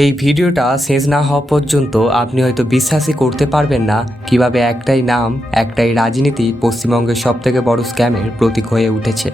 এই ভিডিওটা শেষ না হওয়া পর্যন্ত আপনি হয়তো বিশ্বাসই করতে পারবেন না কীভাবে একটাই নাম, একটাই রাজনীতি পশ্চিমবঙ্গের সবথেকে বড় স্ক্যামের প্রতীক হয়ে উঠেছে।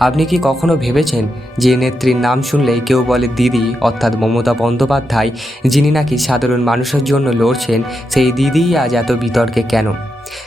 আপনি কি কখনো ভেবেছেন যে নেত্রীর নাম শুনলেই কেউ বলে দিদি অর্থাৎ মমতা বন্দ্যোপাধ্যায়, যিনি নাকি সাধারণ মানুষের জন্য লড়ছেন, সেই দিদিই আজ এত বিতর্কে কেন?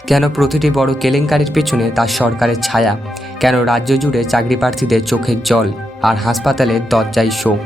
কেন প্রতিটি বড় কেলেঙ্কারির পেছনে তার সরকারের ছায়া? কেন রাজ্য জুড়ে চাকরি প্রার্থীদের চোখের জল আর হাসপাতালের দরজায় শোক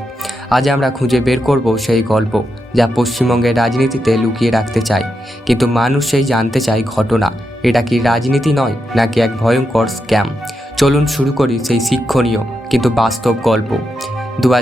আজ আমরা খুঁজে বের করব সেই গল্প যা পশ্চিমবঙ্গের রাজনীতিতে লুকিয়ে রাখতে চায়। কিন্তু মানুষ সেই জানতে চায় ঘটনা। এটা কি রাজনীতি নয়, নাকি এক ভয়ঙ্কর স্ক্যাম? চলুন শুরু করি সেই শিক্ষণীয় কিন্তু বাস্তব গল্প। দু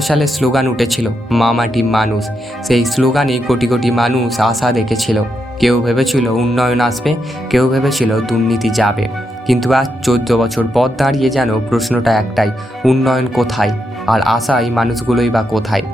সালে স্লোগান উঠেছিল, মামাটি মানুষ। সেই স্লোগানে কোটি কোটি মানুষ আশা দেখেছিল। কেউ ভেবেছিল উন্নয়ন আসবে, কেউ ভেবেছিল দুর্নীতি যাবে। কিন্তু আজ চোদ্দ বছর পর দাঁড়িয়ে যেন প্রশ্নটা একটাই, উন্নয়ন কোথায়? আর আশাই মানুষগুলোই বা কোথায়?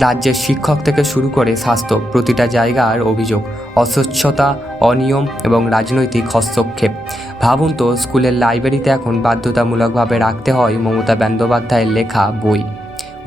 রাজ্যের শিক্ষক থেকে শুরু করে স্বাস্থ্য, প্রতিটা জায়গার অভিযোগ, অস্বচ্ছতা, অনিয়ম এবং রাজনৈতিক হস্তক্ষেপ। ভাবুন তো, স্কুলের লাইব্রেরিতে এখন বাধ্যতামূলকভাবে রাখতে হয় মমতা বন্দ্যোপাধ্যায়ের লেখা বই,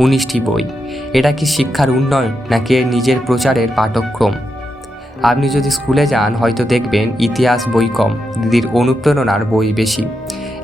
উনিশটি বই। এটা কি শিক্ষার উন্নয়ন নাকি নিজের প্রচারের পাঠক্রম আপনি যদি স্কুলে যান, হয়তো দেখবেন ইতিহাস বই কম, দিদির অনুপ্রেরণার বই বেশি।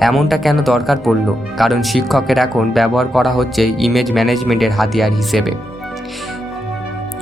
এমনটা কেন দরকার পড়ল? কারণ শিক্ষকের এখন ব্যবহার করা হচ্ছে ইমেজ ম্যানেজমেন্টের হাতিয়ার হিসেবে।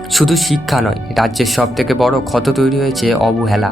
শুধু শিক্ষা নয়, রাজ্যের সব থেকে বড় ক্ষত তৈরি হয়েছে অবহেলা।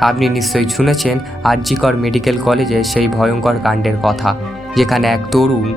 আপনি নিশ্চয়ই শুনেছেন আরজিকর মেডিকেল কলেজে সেই ভয়ঙ্কর কাণ্ডের কথা, যেখানে এক তরুণ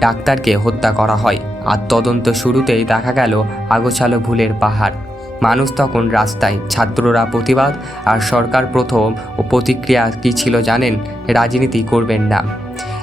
ডাক্তারকে হত্যা করা হয়। আর তদন্ত শুরুতেই দেখা গেল আগোছালো ভুলের পাহাড়। মানুষ তখন রাস্তায় ছাত্ররা প্রতিবাদ আর সরকার প্রথম ও প্রতিক্রিয়া কী ছিল জানেন রাজনীতি করবেন না।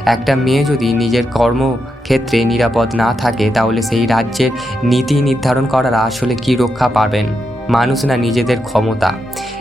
একটা মেয়ে যদি নিজের কর্মক্ষেত্রে নিরাপদ না থাকে তাহলে সেই রাজ্যের নীতি নির্ধারণ করারা আসলে কি রক্ষা পাবেন? মানুষ না নিজেদের ক্ষমতা।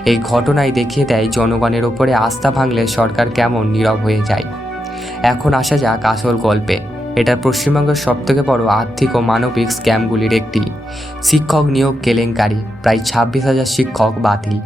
এই ঘটনায় দেখিয়ে দেয় জনগণের ওপরে আস্থা ভাঙলে সরকার কেমন নীরব হয়ে যায়। এখন আসা যাক আসল গল্পে। এটা পশ্চিমবঙ্গের সবথেকে বড় আর্থিক ও মানবিক স্ক্যামগুলির একটি। শিক্ষক নিয়োগ কেলেঙ্কারি, প্রায় ছাব্বিশ হাজার শিক্ষক বাতিল।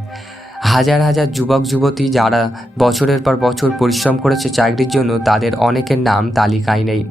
হাজার হাজার যুবক, যুবতী যারা বছরের পর বছর পরিশ্রম করেছে চাকরির জন্য, তাদের অনেকের নাম তালিকায় নেই।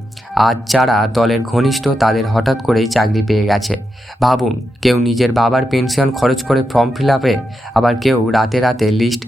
আজ যারা দলের ঘনিষ্ঠ, তাদের হঠাৎ করেই চাকরি পেয়ে গেছে। ভাবুন, কেউ নিজের বাবার পেনশন খরচ করে ফর্ম ফিল আপে, আবার কেউ রাতে রাতে লিস্ট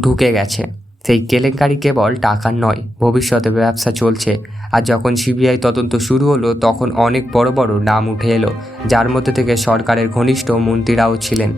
ঢুকে গেছে। সেই কেলেঙ্কারি কেবল টাকার নয়, ভবিষ্যতে ব্যবসা চলছে। আর যখন সিবিআই তদন্ত শুরু হলো, তখন অনেক বড় বড় নাম উঠে এলো, যার মধ্যে থেকে সরকারের ঘনিষ্ঠ মন্ত্রীরাও ছিলেন।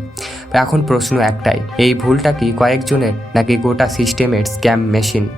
এখন প্রশ্ন একটাই, এই ভুলটা কি কয়েকজনের নাকি গোটা সিস্টেমের স্ক্যাম মেশিন?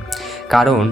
কারণ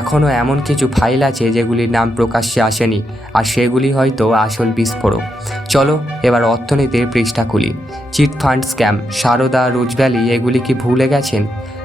এখনও এমন কিছু ফাইল আছে যেগুলির নাম প্রকাশ্যে আসেনি, আর সেগুলি হয়তো আসল বিস্ফোরক। চলো এবার অর্থনীতির পৃষ্ঠা খুলি। Chit fund scam, Saradha Rose Valley এগুলি কি ভুলে গেছেন?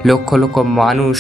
লক্ষ লক্ষ মানুষ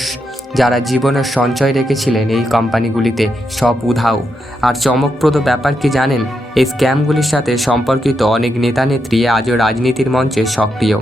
যারা জীবনের সঞ্চয় রেখেছিলেন এই কোম্পানিগুলিতে সব উধাও। আর চমকপ্রদ ব্যাপার কি জানেন? এই স্ক্যামগুলির সাথে সম্পর্কিত অনেক নেতানেত্রী আজও রাজনীতির মঞ্চে সক্রিয়।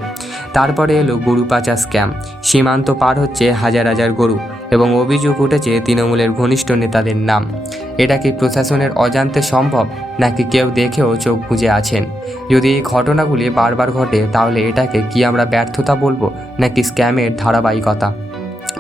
তারপরে এলো গরু পাচার স্ক্যাম। সীমান্ত পার হচ্ছে হাজার হাজার গরু এবং অভিযোগ উঠেছে তৃণমূলের ঘনিষ্ঠ নেতাদের নাম। এটা কি প্রশাসনের অজান্তে সম্ভব নাকি কেউ দেখেও চোখ বুজে আছেন? যদি এই ঘটনাগুলি বারবার ঘটে, তাহলে এটাকে কি আমরা ব্যর্থতা বলব নাকি স্ক্যামের ধারাবাহিকতা?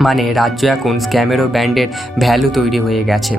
মানে রাজ্য এখন স্ক্যামেরও ব্যান্ডের ভ্যালু তৈরি হয়ে গেছে।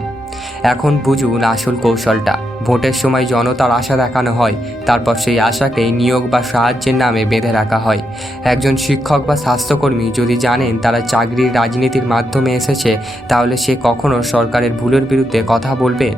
এখন বুঝুন আসল কৌশলটা। ভোটের সময় জনতার আশা দেখানো হয়, তারপর সেই আশাকেই নিয়োগ বা সাহায্যের নামে বেঁধে রাখা হয়। একজন শিক্ষক বা স্বাস্থ্যকর্মী যদি জানেন তারা চাকরির রাজনীতির মাধ্যমে এসেছে, তাহলে সে কখনো সরকারের ভুলের বিরুদ্ধে কথা বলবে?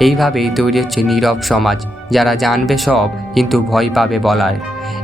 এইভাবেই তৈরি হচ্ছে নীরব সমাজ। যারা জানবে সব, কিন্তু ভয় পাবে বলার।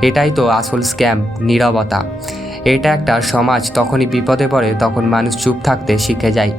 এটাই তো আসল স্ক্যাম, নীরবতা। এটা একটা সমাজ, তখনই বিপদে পড়ে, তখন মানুষ চুপ থাকতে শিখে যায়।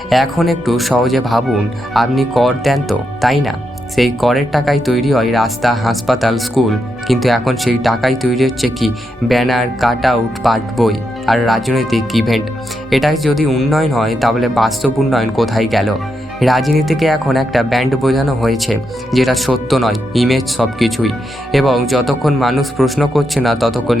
এখন একটু সহজে ভাবুন, আপনি কর দেন তো, তাই না? সেই করের টাকায় তৈরি হয় রাস্তা, হাসপাতাল, স্কুল। কিন্তু এখন সেই টাকাই তৈরি হচ্ছে কি? ব্যানার কাট আউট পার্ট বই আর রাজনৈতিক ইভেন্ট। এটাই যদি উন্নয়ন হয়, তাহলে বাস্তব উন্নয়ন কোথায় গেল? রাজনীতিকে এখন একটা ব্যান্ড বোঝানো হয়েছে, যেটা সত্য নয় ইমেজ সব কিছুই এবং যতক্ষণ মানুষ প্রশ্ন করছে না, ততক্ষণ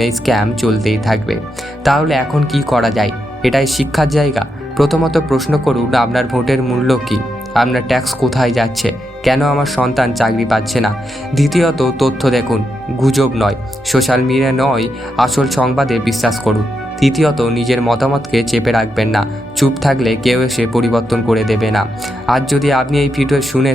এই স্ক্যাম চলতেই থাকবে। তাহলে এখন কি করা যায়? এটাই শিক্ষার জায়গা। প্রথমত প্রশ্ন করুন, আপনার ভোটের মূল্য কী? আপনার ট্যাক্স কোথায় যাচ্ছে? কেন আমার সন্তান চাকরি পাচ্ছে না? দ্বিতীয়ত, তথ্য দেখুন। গুজব নয়। সোশ্যাল মিডিয়া নয়, আসল সংবাদে বিশ্বাস করুন। তৃতীয়ত, নিজের মতামতকে চেপে রাখবেন না। চুপ থাকলে কেউ এসে পরিবর্তন করে দেবে না। আজ যদি আপনি এই ভিডিও শুনে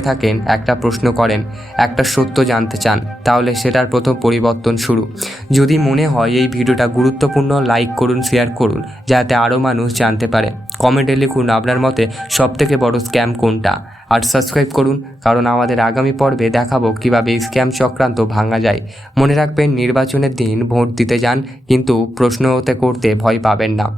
থাকেন, একটা প্রশ্ন করেন, একটা সত্য জানতে চান, তাহলে সেটার প্রথম পরিবর্তন শুরু। যদি মনে হয় এই ভিডিওটা গুরুত্বপূর্ণ, লাইক করুন, শেয়ার করুন, যাতে আরও মানুষ জানতে পারে। কমেন্টে লিখুন আপনার মতে সবথেকে বড় স্ক্যাম কোনটা? আর সাবস্ক্রাইব করুন, কারণ আমাদের আগামী পর্বে দেখাবো কীভাবে স্ক্যাম চক্রান্ত ভাঙা যায়। মনে রাখবেন, নির্বাচনের দিন ভোট দিতে যান, কিন্তু প্রশ্ন হতে করতে ভয় পাবেন না,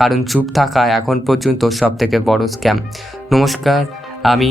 কারণ চুপ থাকা এখন পর্যন্ত সবথেকে বড় স্ক্যাম নমস্কার, আমি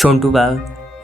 সন্টুবাল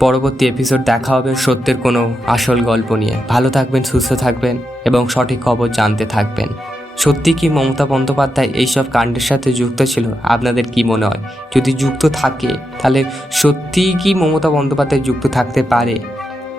পরবর্তী এপিসোড দেখা হবে সত্যের কোনো আসল গল্প নিয়ে। ভালো থাকবেন, সুস্থ থাকবেন এবং সঠিক খবর জানতে থাকবেন। সত্যি কি মমতা বন্দ্যোপাধ্যায় এইসব কাণ্ডের সাথে যুক্ত ছিল? আপনাদের কি মনে হয়? যদি যুক্ত থাকে, তাহলে সত্যিই কি মমতা বন্দ্যোপাধ্যায় যুক্ত থাকতে পারে?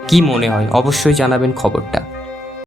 কি মনে হয়? অবশ্যই জানাবেন খবরটা।